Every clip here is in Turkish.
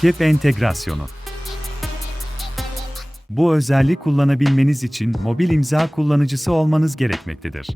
KEP entegrasyonu. Bu özelliği kullanabilmeniz için mobil imza kullanıcısı olmanız gerekmektedir.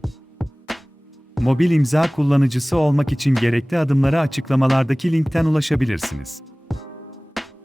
Mobil imza kullanıcısı olmak için gerekli adımlara açıklamalardaki linkten ulaşabilirsiniz.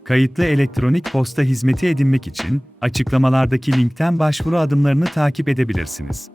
Kayıtlı elektronik posta hizmeti edinmek için açıklamalardaki linkten başvuru adımlarını takip edebilirsiniz.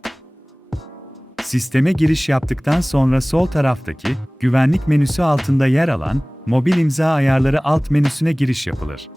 Sisteme giriş yaptıktan sonra sol taraftaki güvenlik menüsü altında yer alan mobil imza ayarları alt menüsüne giriş yapılır.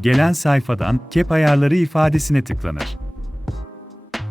Gelen sayfadan KEP ayarları ifadesine tıklanır.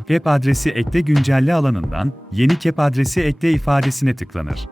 KEP adresi ekle güncelle alanından yeni KEP adresi ekle ifadesine tıklanır.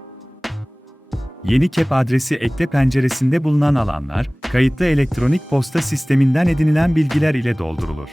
Yeni KEP adresi ekle penceresinde bulunan alanlar, kayıtlı elektronik posta sisteminden edinilen bilgiler ile doldurulur.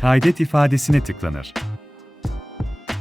Kaydet ifadesine tıklanır.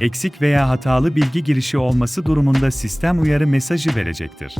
Eksik veya hatalı bilgi girişi olması durumunda sistem uyarı mesajı verecektir.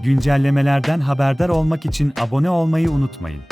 Güncellemelerden haberdar olmak için abone olmayı unutmayın.